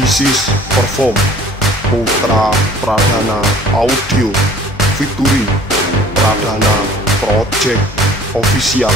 visis Perform Putra Pradana Audio Fituri Pradana Project Official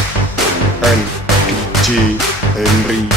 and DJ Henry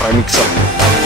Remixer.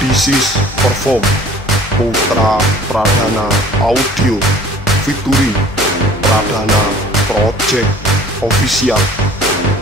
Disis Perform Putra Pradana Audio Fituri Pradana Project Official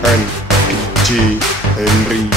and DJ Henry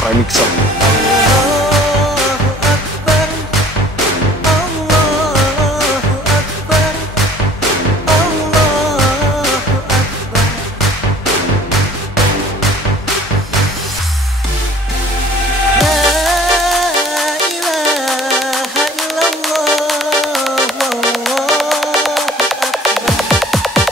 Remixer.